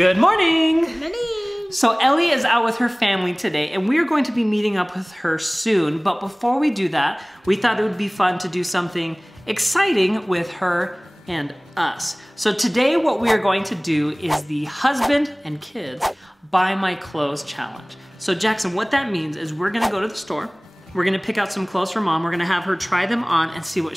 Good morning. Good morning. So Ellie is out with her family today and we're going to be meeting up with her soon. But before we do that, we thought it would be fun to do something exciting with her and us. So today what we are going to do is the husband and kids buy my clothes challenge. So Jackson, what that means is we're gonna go to the store, we're gonna pick out some clothes for mom. We're gonna have her try them on and see what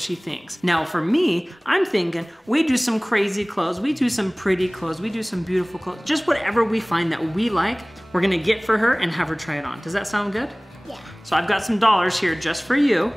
she thinks. Now for me, I'm thinking we do some crazy clothes, we do some pretty clothes, we do some beautiful clothes. Just whatever we find that we like, we're gonna get for her and have her try it on. Does that sound good? Yeah. So I've got some dollars here just for you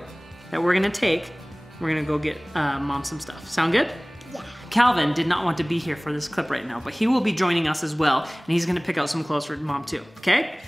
that we're gonna take. We're gonna go get uh, mom some stuff. Sound good? Yeah. Calvin did not want to be here for this clip right now, but he will be joining us as well, and he's gonna pick out some clothes for mom too, okay?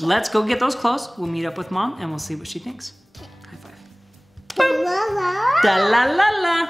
Let's go get those clothes. We'll meet up with mom and we'll see what she thinks. High five. La la. Da la la la.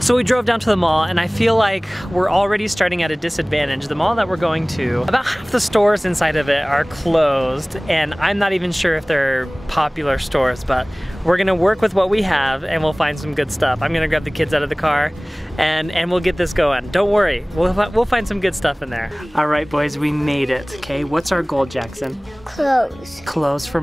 So we drove down to the mall and I feel like we're already starting at a disadvantage. The mall that we're going to, about half the stores inside of it are closed and I'm not even sure if they're popular stores, but we're gonna work with what we have and we'll find some good stuff. I'm gonna grab the kids out of the car and, and we'll get this going. Don't worry, we'll, we'll find some good stuff in there. All right, boys, we made it, okay? What's our goal, Jackson? Clothes. clothes for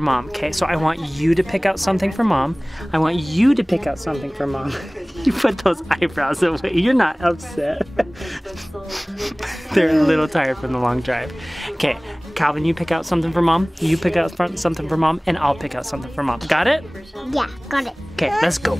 mom, okay? So I want you to pick out something for mom. I want you to pick out something for mom. you put those eyebrows away. You're not upset. They're a little tired from the long drive. Okay, Calvin, you pick out something for mom. You pick out something for mom, and I'll pick out something for mom. Got it? Yeah, got it. Okay, let's go.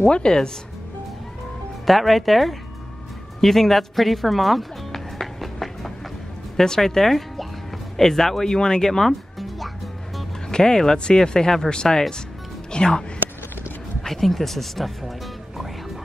What is? That right there? You think that's pretty for mom? This right there? Yeah. Is that what you want to get, mom? Okay, let's see if they have her size. You know, I think this is stuff for like grandma.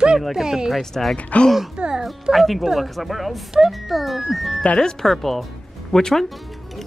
Let me look at the price tag. I think we'll look somewhere else. Purple. Hmm, that is purple. Which one?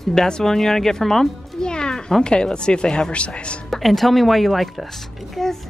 That's the one you want to get for mom? Yeah. Okay, let's see if they have her size. And tell me why you like this. Because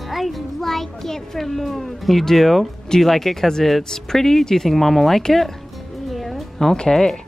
I like it for mom. You do? Do you like it because it's pretty? Do you think mom will like it? Yeah. Okay.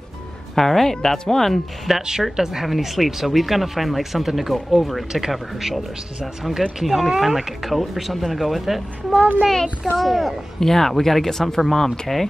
All right, that's one. That shirt doesn't have any sleeves, so we've got to find like something to go over it to cover her shoulders. Does that sound good? Can you help me find like a coat or something to go with it? Mom, I don't. Yeah, we got to get something for mom, okay?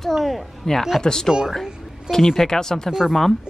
Don't. Yeah, at the store. Can you pick out something for mom?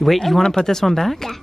Wait, you want to put this one back? Yeah.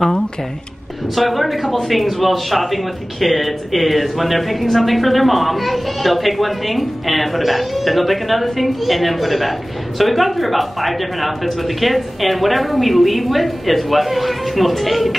Oh, okay. So I've learned a couple things while shopping with the kids is when they're picking something for their mom, they'll pick one thing and put it back. Then they'll pick another thing and then put it back. So we've gone through about five different outfits with the kids and whatever we leave with is what we'll take.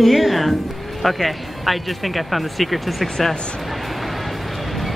Yeah. Okay, I just think I found the secret to success.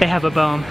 They have a bone.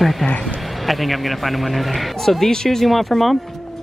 Right there. I think I'm gonna find a winner there. So these shoes you want for mom?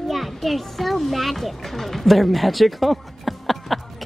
Yeah, they're so magical. They're magical.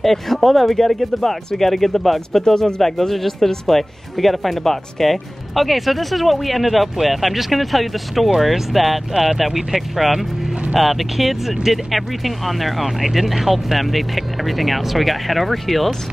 Okay, hold on. We gotta get the box. We gotta get the box. Put those ones back. Those are just the display. We gotta find a box. Okay. Okay, so this is what we ended up with. I'm just gonna tell you the stores that uh, that we picked from. Uh, the kids did everything on their own. I didn't help them. They picked everything out. So we got Head Over Heels,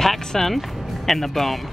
PacSun, and the Boom.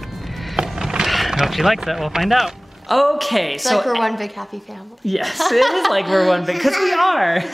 I hope she likes it. We'll find out. Okay, It's like we're one big happy family. Yes, it is like we're one big, because we are.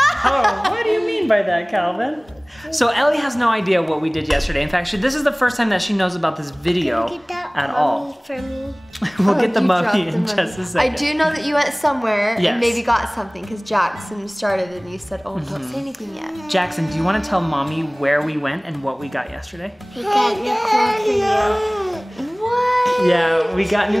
oh, what do you mean by that, Calvin? So Ellie has no idea what we did yesterday. In fact, she, this is the first time that she knows about this video Get that at all. for me. we'll Oh, get the mummy dropped in the just a second. I do know that you went somewhere Yes. and maybe got something because Jackson started and you said, oh, Mm-hmm. don't say anything yet. Jackson, do you want to tell mommy where we went and what we got yesterday? We got new clothes for you. What? Yeah, we got new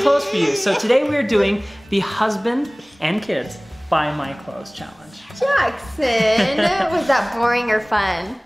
clothes for you. So today we are doing the husband and kids buy my clothes challenge. Jackson, was that boring or fun?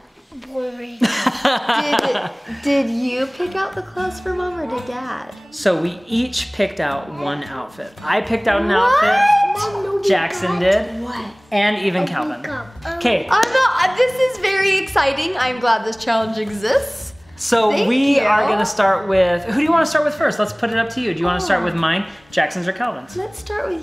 Boring. Did, did you pick out the clothes for mom or did dad? So we each picked out one outfit. I picked out an What? outfit. Mom, no, Jackson did. What? And even Calvin. Go. Um, Okay, I'm not, this is very exciting. I'm glad this challenge exists. So Thank we you. are gonna start with, who do you wanna start with first? Let's put it up to you. Do you wanna start Oh. with mine, Jackson's or Calvin's? Let's start with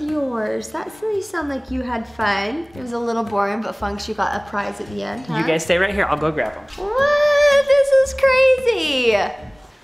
yours. That you sound like you had fun. It was a little boring, but fun 'cause you got a prize at the end, huh? You guys stay right here, I'll go grab them. What? This is crazy.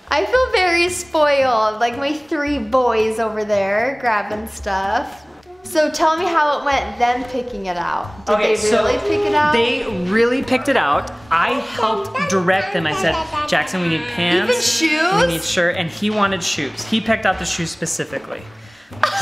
I feel very spoiled. Like my three boys over there grabbing stuff. So tell me how it went them picking it out. Did they really pick it out? They really picked it out. I helped direct them. I said, Jackson, we need pants. Even shoes? We need shirt, and he wanted shoes. He picked out the shoes specifically.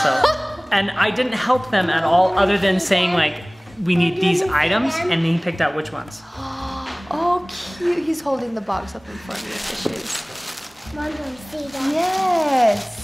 So, and I didn't help them at all, other than saying like, we need these items, and he picked out which ones. Oh, cute. He's holding the box up in front of me with the shoes. Mom, don't see that. Yes.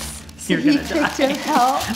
So You're he gonna picked die. him out.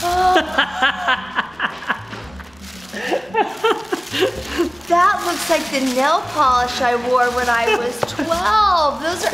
that looks like the nail polish I wore when I was 12. Those are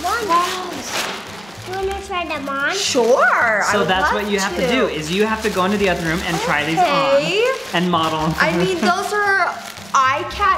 Mom, you wanna try them on? sure. So would that's what you have to do is you have to go into the other room and try these on and model them. I mean, those are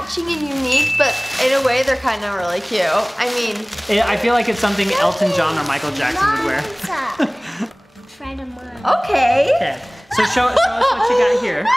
eye-catching and unique, but in a way, they're kind of really cute. I mean, I feel like it's something Elton John or Michael Jackson would wear. Try them on. okay. Okay, so show, show us what you got here.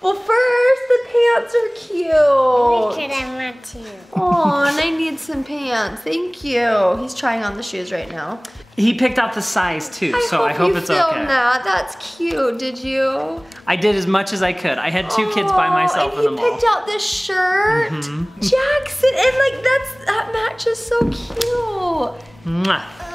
Well, first, the pants are cute. Because I want to. Oh, and I need some pants. Thank you. He's trying on the shoes right now. He picked out the size too, so I hope you it's filmed okay. that. That's cute. Did you? I did as much as I could. I had two kids by Oh, myself and in the he picked out this shirt. Mhm. Jackson, and like that's that matches so cute. Mwah.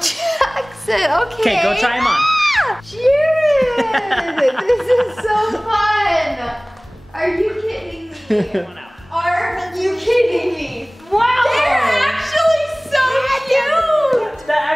Jackson, okay. Okay, go him on. Jared, this is so fun. Are you kidding me? Are you kidding me?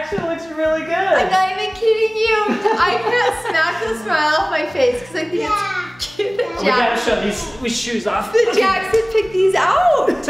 Actually looks really good. I'm not even kidding you. I can't smack the smile off my face because I think Yeah. it's cute. that We gotta Jackson, show these with shoes off. that Jackson picked these out.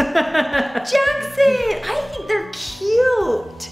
Jackson, I think they're cute.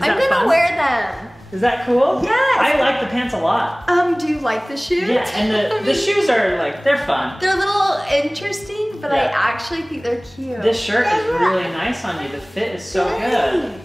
I'm gonna fun? wear them. Is that cool? Yes. I like the pants a lot. Um, do you like the shoes? Yeah, and the, the shoes are like, they're fun. They're a little interesting, but I actually think they're cute. This shirt is really nice on you. The fit is so good.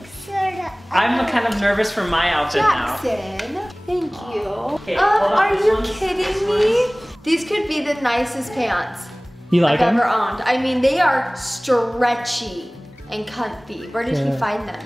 Sorta. I'm kind of nervous for my outfit now. Jackson, thank you. Okay, um, hold on, are this you kidding this me? These could be the nicest pants You I've ever owned. I mean, they are stretchy and comfy. Where did you find them?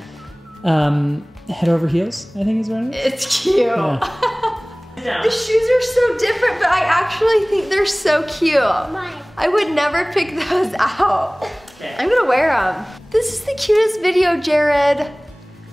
Um, head over heels, I think is what it is. It's cute. Yeah. the shoes are so different, but I actually think they're so cute. Mine. I would never pick those out. Okay. I'm gonna wear them. This is the cutest video, Jared.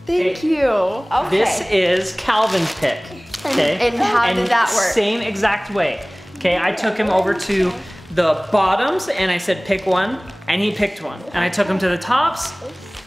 Thank Okay. you. Okay. This is Calvin's pick. Okay. and how did that work? Same exact way. Okay, I took him over to the bottoms and I said pick one, and he picked one. And I took him to the tops,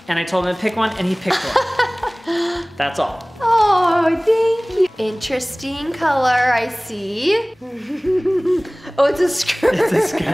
and I told him to pick one, and he picked one. That's all. Oh, thank you. Interesting color, I see. oh, it's a skirt. It's a skirt.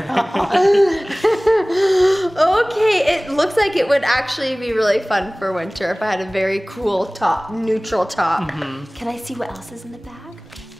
okay, it looks like it would actually be really fun for winter if I had a very cool top, neutral top. Mm-hmm. Can I see what else is in the bag?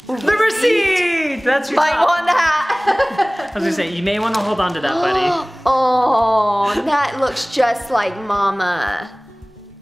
The receipt! That's your Might top. want that. I was gonna say, you may want to hold on to that, buddy. oh, that looks just like mama.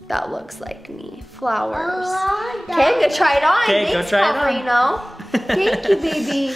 That looks like me. Flowers. Oh, Okay, I'm gonna try it on. Okay, go try it on. Calvarino. Thank you, baby.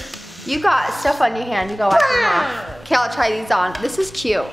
You got stuff on your hand. You go wash them off. Okay, I'll try these on. This is cute.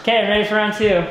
Okay, ready for round two?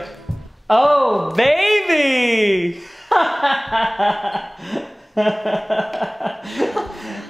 Oh, baby!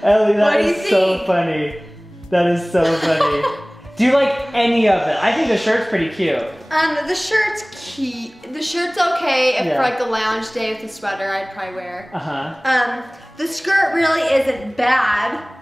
Ellie, that What do you is so funny. That is so funny. do you like any of it? I think the shirt's pretty cute. Um, the shirt's cute. The shirt's okay. If Yeah. for like a lounge day with a sweater, I'd probably wear. Uh huh. Um, the skirt really isn't bad.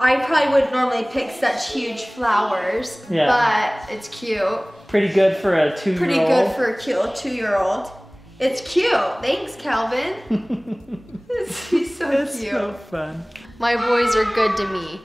I probably wouldn't normally pick such huge flowers, Yeah. but it's cute. Pretty good for a two-year-old. Pretty good for a cute little two-year-old. It's cute. Thanks, Calvin. He's so It's cute. so fun. My boys are good to me.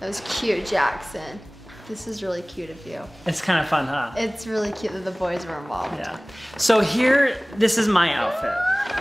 That was cute, Jackson. This is really cute of you. It's kind of fun, huh? It's really cute that the boys were involved. Yeah. So here, this is my outfit.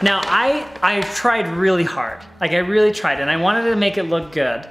Now I I tried really hard. Like I really tried, and I wanted to make it look good,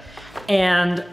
and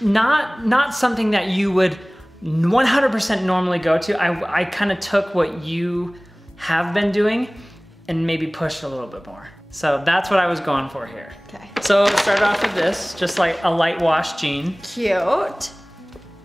not not something that you would 100% normally go to. I I kind of took what you have been doing, and maybe pushed a little bit more. So that's what I was going for here. Okay. So it started off with this, just like a light wash jean. Cute.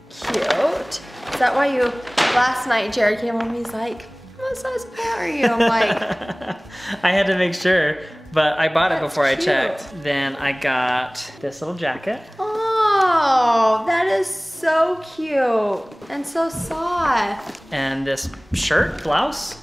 Cute. Is that why you, last night Jared came home, and he's like, what size pant are you? I'm like, I had to make sure, but I bought it That's before I checked. Then I got this little jacket. oh, that is so cute and so soft. And this shirt, blouse.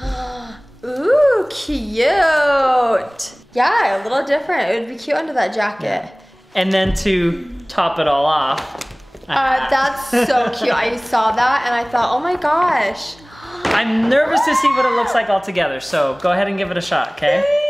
Ooh, cute. Yeah, a little different. It would be cute under that jacket. And then to top it all off. Uh, that's so cute. I saw that and I thought, oh my gosh. I'm nervous to see what it looks like all together, so go ahead and give it a shot, okay?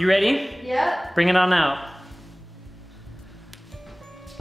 You ready? Yep. Bring it on out.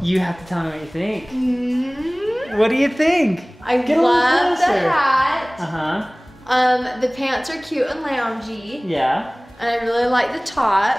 You have to tell me what you think. Mm, What do you think? I Get love the hat. Uh-huh. Um, the pants are cute and loungy. Yeah. And I really like the top.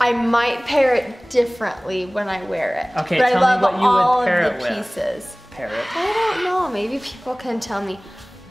I might pair it differently when I wear it. Okay, but tell I me love what you would all pair of it the with. pieces. Parrot. I don't know. Maybe people can tell me.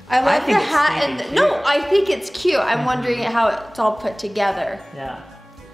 I I like think the hat and the, no. I think it's cute. I'm wondering how it's all put together. Yeah.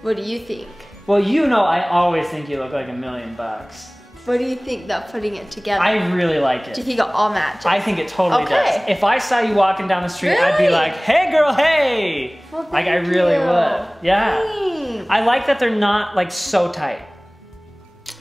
What do you think? Well, you know I always think you look like a million bucks. What do you think though, putting it together? I really like it. do you think it all matches? I think it totally Okay. does. If I saw you walking down the street, I'd be like, hey girl, hey! Well, like I really you. would. Yeah. Thanks. I like that they're not like so tight.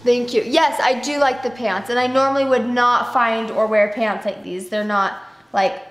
Thank you. Yes, I do like the pants, and I normally would not find or wear pants like these. They're not like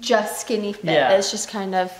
just skinny fit. Yeah. It's just kind of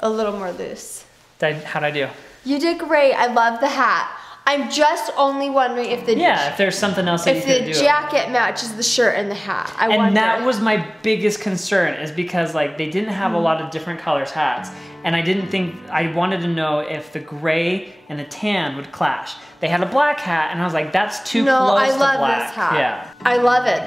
a little more loose. Did I, how'd I do? You did great. I love the hat. I'm just only wondering if the Yeah, if there's something else if the jacket matches the shirt and the hat. I and wonder. that was my biggest concern is because like they didn't have a mm-hmm. lot of different colors hats and i didn't think i wanted to know if the gray and the tan would clash they had a black hat and i was like that's too no, close I to love black this hat. yeah I love it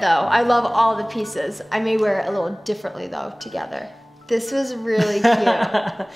though. I love all the pieces. I may wear it a little differently though together. This was really cute.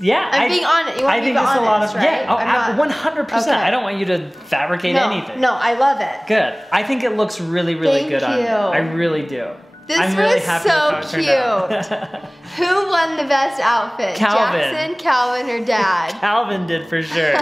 yeah I'm I, being honest. You want I think it's a lot honest, of yeah right? oh, I'm not- 100% Okay. i don't want you to fabricate no, anything No, I love it. good i think it looks really really Thank good on you you. i really do This I'm really was so with how it turned out. Who won the best outfit? Calvin. Jackson, Calvin, or Dad? Calvin did for sure.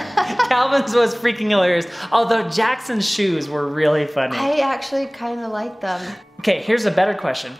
Calvin's was freaking hilarious. Although Jackson's shoes were really funny. I actually kind of like them. Okay, here's a better question.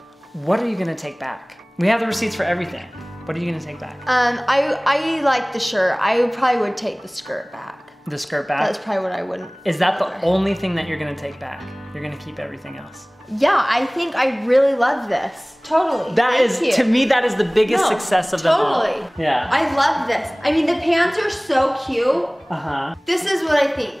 What are you gonna take back? We have the receipts for everything. What are you gonna take back? Um, I I like the shirt. I probably would take the skirt back. The skirt back? That's probably what I wouldn't. Is that the only thing that you're gonna take back? You're gonna keep everything else. Yeah, I think I really love this. Totally. That Thank is, you. to me, that is the biggest No, success of them all. totally. Yeah. I love this. I mean, the pants are so cute. Uh huh. This is what I think.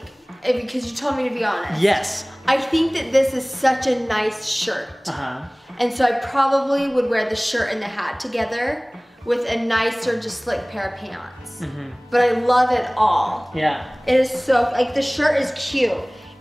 If, because you told me to be honest. Yes. I think that this is such a nice shirt. Uh huh. And so I probably would wear the shirt and the hat together with a nicer, just slick pair of pants. Mm Mhm. But I love it all. Yeah. It is so like the shirt is cute,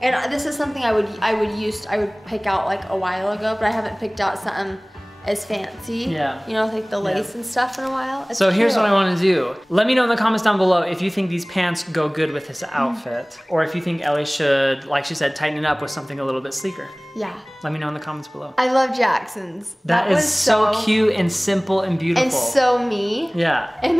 and this is something I would I would use I would pick out like a while ago, but I haven't picked out something as fancy. Yeah. You know, like the Yeah. lace and stuff in a while. It's So here's cute. what I want to do. Let me know in the comments down below if you think these pants go good with this outfit, or if you think Ellie should, like she said, tighten it up with something a little bit sleeker. Yeah. Let me know in the comments below. I love Jackson's. that is was so, cute and simple and beautiful. and so me. yeah. And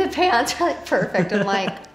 the pants are like perfect. I'm like,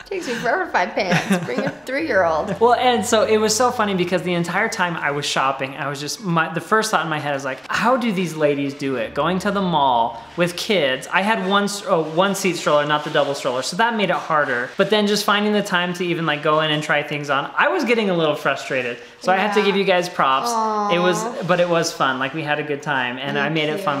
takes me forever to find pants. Bring a three-year-old. Well, and so it was so funny because the entire time I was shopping, I was just my the first thought in my head was like, how do these ladies do it? Going to the mall with kids. I had one oh, one seat stroller, not the double stroller, so that made it harder. But then just finding the time to even like go in and try things on, I was getting a little frustrated. So I have to give you guys props. It was, but it was fun. Like we had a good time, and I Thank made it fun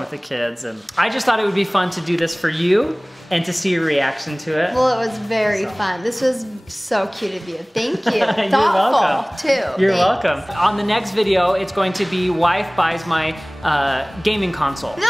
with the kids. And I just thought it would be fun to do this for you and to see your reaction to it. Well, it was very fun. This was so cute of you. Thank you. You're welcome. too. You're Thanks. welcome. On the next video, it's going to be wife buys my uh, gaming console. but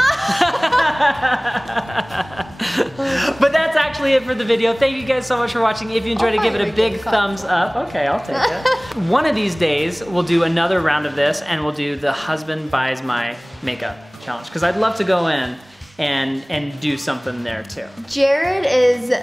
that's actually it for the video. Thank you guys so much for watching. If you enjoyed it, give it a big thumbs up. Okay, I'll take it. One of these days, we'll do another round of this and we'll do the husband buys my makeup challenge. Because I'd love to go in and, and do something there too. Jared is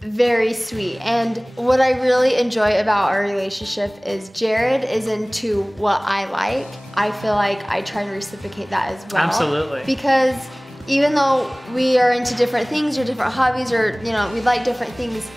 very sweet and what I really enjoy about our relationship is Jared is into what I like. I feel like I try to reciprocate that as well. Absolutely. Because even though we are into different things or different hobbies or you know we like different things,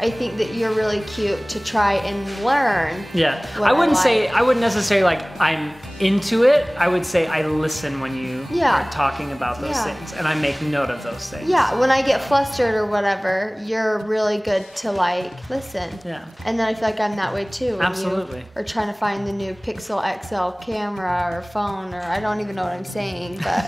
I think that you're really cute to try and learn. Yeah, I wouldn't I say. I wouldn't necessarily like I'm into it. I would say I listen when you Yeah. are talking about those Yeah. things, and I make note of those things. Yeah, when I get flustered or whatever, you're really good to like listen. Yeah. And then I feel like I'm that way too. Absolutely. Are trying to find the new Pixel XL camera or phone or I don't even know what I'm saying, but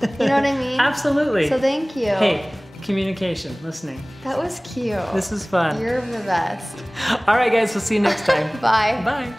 you know what I mean? Absolutely. So thank you. Hey, communication, listening. That was cute. This is fun. You're the best. All right, guys. We'll see you next time. Bye. Bye.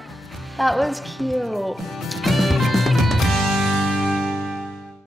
That was cute.